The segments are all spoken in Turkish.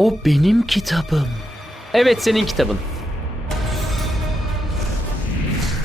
O benim kitabım. Evet senin kitabın.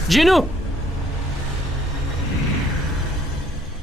Cinu!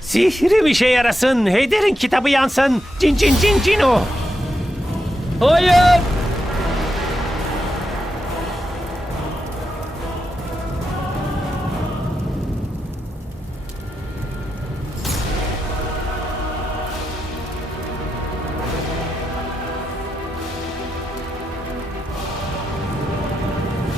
Sihrim işe yarasın. Heyder'in kitabı yansın. Cin cin cin cino. Hayır!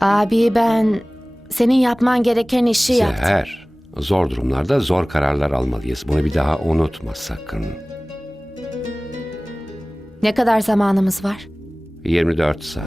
Abi ben senin yapman gereken işi yaptım. Seher, zor durumlarda zor kararlar almalıyız. Bunu bir daha unutma sakın. Ne kadar zamanımız var? 24 saat.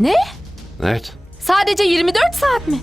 Ne? Evet. Sadece 24 saat mi?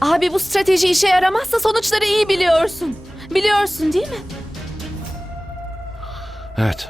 Abi bu strateji işe yaramazsa sonuçları iyi biliyorsun. Biliyorsun değil mi? Evet.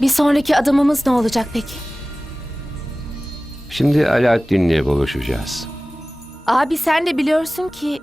Bir sonraki adımımız ne olacak peki? Şimdi Alaaddin'le buluşacağız. Abi sen de biliyorsun ki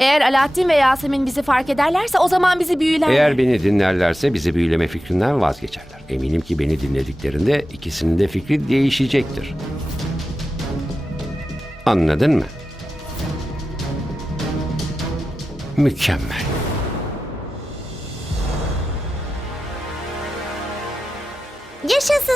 eğer Alaaddin ve Yasemin bizi fark ederlerse o zaman bizi büyülerler. Eğer beni dinlerlerse bizi büyüleme fikrinden vazgeçerler. Eminim ki beni dinlediklerinde ikisinin de fikri değişecektir. Anladın mı? Mükemmel.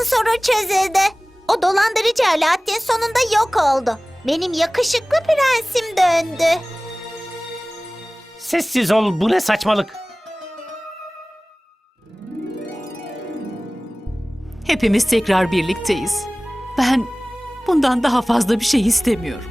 Yaşasın soru çözüldü. O dolandırıcı Alaaddin sonunda yok oldu. Benim yakışıklı prensim döndü. Sessiz ol. Bu ne saçmalık? Hepimiz tekrar birlikteyiz. Ben bundan daha fazla bir şey istemiyorum.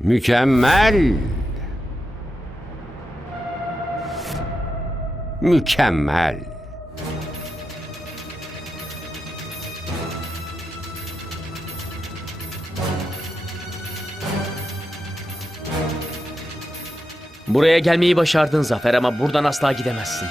Mükemmel. Mükemmel. Buraya gelmeyi başardın Zafer ama buradan asla gidemezsin.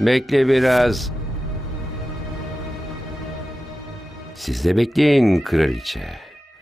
Bekle biraz. Siz de bekleyin kraliçe.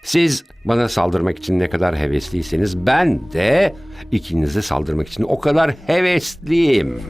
Siz bana saldırmak için ne kadar hevesliyseniz ben de ikinize saldırmak için o kadar hevesliyim.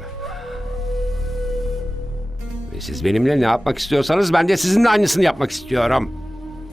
Siz benimle ne yapmak istiyorsanız ben de sizinle aynısını yapmak istiyorum.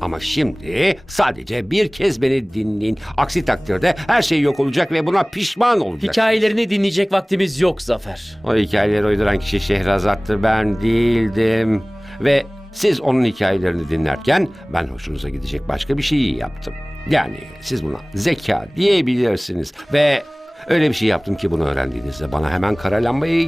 Ama şimdi sadece bir kez beni dinleyin. Aksi takdirde her şey yok olacak ve buna pişman olacaksınız. Hikayelerini dinleyecek vaktimiz yok Zafer. O hikayeleri uyduran kişi Şehrazat'tır ben değildim. Ve siz onun hikayelerini dinlerken ben hoşunuza gidecek başka bir şey yaptım. Yani siz buna zeka diyebilirsiniz. Ve öyle bir şey yaptım ki bunu öğrendiğinizde bana hemen kara lambayı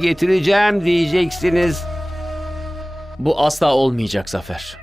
getireceğim diyeceksiniz. Bu asla olmayacak Zafer.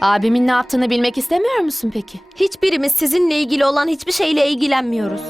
Abimin ne yaptığını bilmek istemiyor musun peki? Hiçbirimiz sizinle ilgili olan hiçbir şeyle ilgilenmiyoruz.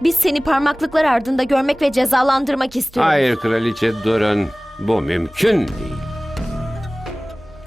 Biz seni parmaklıklar ardında görmek ve cezalandırmak istiyoruz. Hayır kraliçe durun. Bu mümkün değil.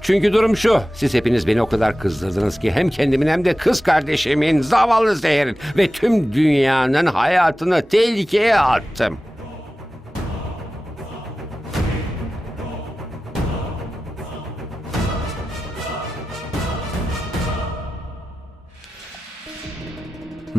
Çünkü durum şu. Siz hepiniz beni o kadar kızdırdınız ki hem kendimin hem de kız kardeşimin zavallı Zeher'in ve tüm dünyanın hayatını tehlikeye attım.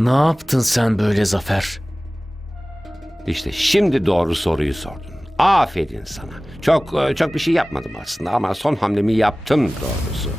Ne yaptın sen böyle Zafer? İşte şimdi doğru soruyu sordun. Aferin sana. Çok e, çok bir şey yapmadım aslında ama son hamlemi yaptım doğrusu.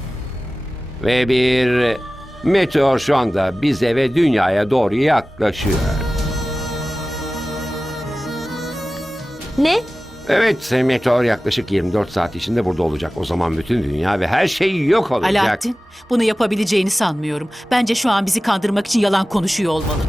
Ve bir meteor şu anda bize ve dünyaya doğru yaklaşıyor. Ne? Evet, meteor yaklaşık 24 saat içinde burada olacak. O zaman bütün dünya ve her şey yok olacak. Alaaddin, bunu yapabileceğini sanmıyorum. Bence şu an bizi kandırmak için yalan konuşuyor olmalı.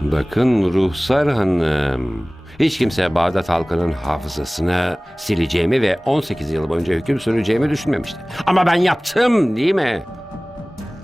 Bakın Ruhsar Hanım. Hiç kimse Bağdat halkının hafızasını sileceğimi ve 18 yıl boyunca hüküm süreceğimi düşünmemişti. Ama ben yaptım değil mi?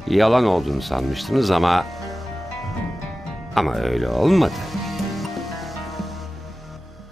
Yalan olduğunu sanmıştınız ama... Ama öyle olmadı.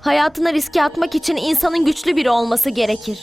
Hayatını riske atmak için insanın güçlü biri olması gerekir.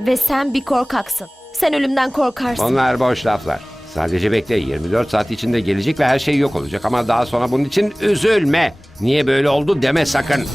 Ve sen bir korkaksın. Sen ölümden korkarsın. Onlar boş laflar. Sadece bekle 24 saat içinde gelecek ve her şey yok olacak ama daha sonra bunun için üzülme. Niye böyle oldu deme sakın.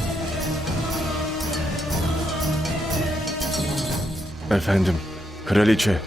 Efendim, kraliçe.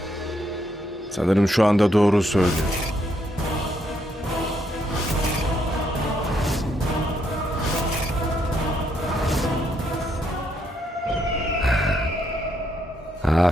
Sanırım şu anda doğru söylüyor.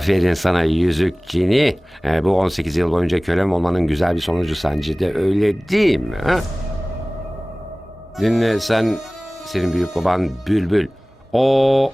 Aferin sana yüzük cini. Ee, bu 18 yıl boyunca kölem olmanın güzel bir sonucu sence de öyle değil mi? Ha? Dinle sen senin büyük baban Bülbül. O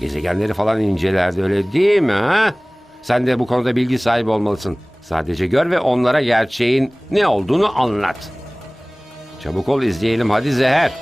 gezegenleri falan incelerdi öyle değil mi? Ha? Sen de bu konuda bilgi sahibi olmalısın. Sadece gör ve onlara gerçeğin ne olduğunu anlat. Çabuk ol izleyelim hadi Zeher.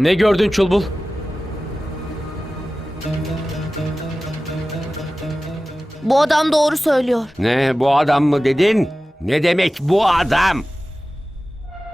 Ne gördün Çulbul? Bu adam doğru söylüyor. Ne bu adam mı dedin? Ne demek bu adam?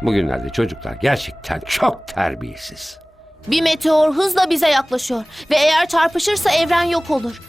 Bugünlerde çocuklar gerçekten çok terbiyesiz. Bir meteor hızla bize yaklaşıyor ve eğer çarpışırsa evren yok olur.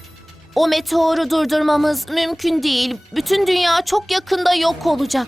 O meteoru durdurmamız mümkün değil. Bütün dünya çok yakında yok olacak.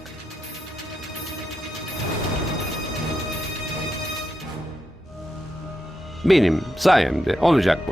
Benim sayemde olacak bu.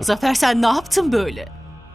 Zafer sen ne yaptın böyle?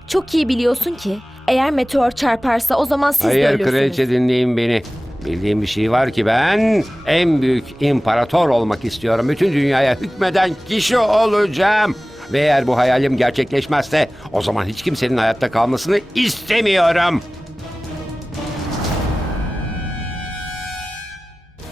Çok iyi biliyorsun ki eğer meteor çarparsa o zaman siz de Hayır ölürsünüz. kraliçe dinleyin beni. Bildiğim bir şey var ki ben en büyük imparator olmak istiyorum. Bütün dünyaya hükmeden kişi olacağım. Ve eğer bu hayalim gerçekleşmezse o zaman hiç kimsenin hayatta kalmasını istemiyorum.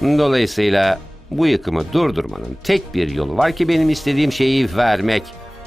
Dolayısıyla bu yıkımı durdurmanın tek bir yolu var ki benim istediğim şeyi vermek.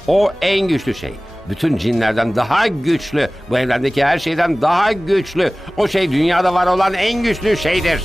O en güçlü şey. Bütün cinlerden daha güçlü. Bu evrendeki her şeyden daha güçlü. O şey dünyada var olan en güçlü şeydir.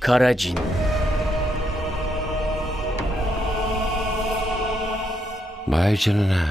Kara cin. Vay canına.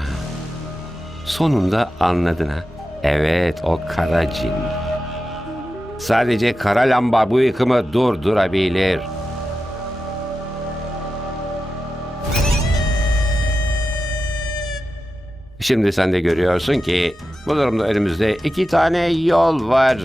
Sonunda anladın ha. Evet o kara cin. Sadece kara lamba bu yıkımı durdurabilir. Şimdi sen de görüyorsun ki bu durumda önümüzde iki tane yol var.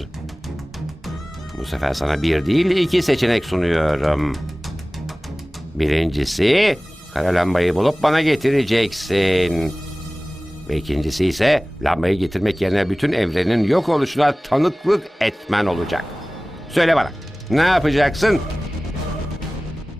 Bu sefer sana bir değil iki seçenek sunuyorum. Birincisi kara lambayı bulup bana getireceksin. Ve ikincisi ise lambayı getirmek yerine bütün evrenin yok oluşuna tanıklık etmen olacak. Söyle bana ne yapacaksın?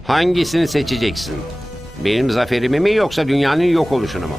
Hangisini seçeceksin? Benim zaferimi mi yoksa dünyanın yok oluşunu mu?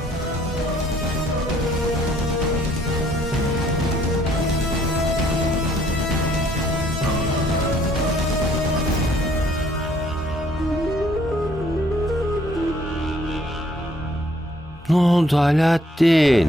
Ne oldu Alaaddin?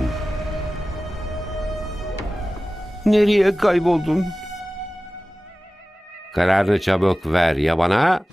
Nereye kayboldun? Kararını çabuk ver ya bana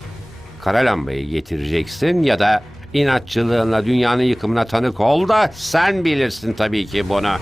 kara lambayı getireceksin ya da inatçılığınla dünyanın yıkımına tanık ol da sen bilirsin tabii ki bunu.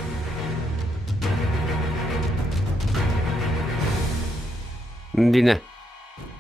Dinle.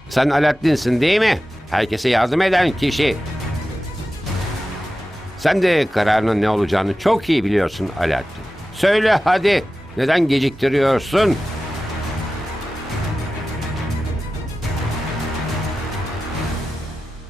Sen Alaaddin'sin değil mi? Herkese yardım eden kişi. Sen de kararının ne olacağını çok iyi biliyorsun Alaaddin. Söyle hadi. Neden geciktiriyorsun?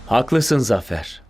Haklısın Zafer.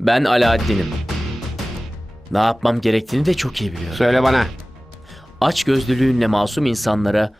Ben Alaaddin'im. Ne yapmam gerektiğini de çok iyi biliyorum. Söyle bana. Aç gözlülüğünle masum insanlara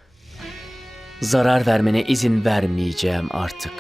zarar vermene izin vermeyeceğim artık.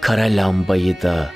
Kara lambayı da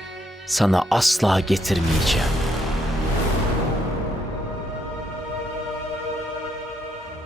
sana asla getirmeyeceğim.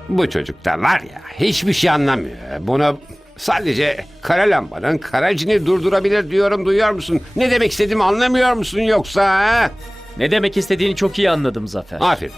Bu çocuk da var ya hiçbir şey anlamıyor. Bunu Sadece kara lambanın kara cini durdurabilir diyorum duyuyor musun? Ne demek istediğimi anlamıyor musun yoksa ha? Ne demek istediğini çok iyi anladım Zafer. Aferin.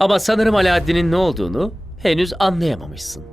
Ama sanırım Alaaddin'in ne olduğunu henüz anlayamamışsın.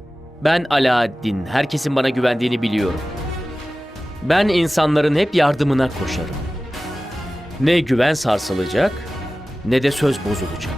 Ben Alaaddin, herkesin bana güvendiğini biliyorum. Ben insanların hep yardımına koşarım. Ne güven sarsılacak ne de söz bozulacak.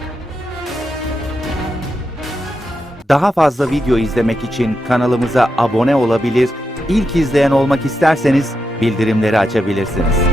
Daha fazla video izlemek için kanalımıza abone olabilir, ilk izleyen olmak isterseniz bildirimleri açabilirsiniz.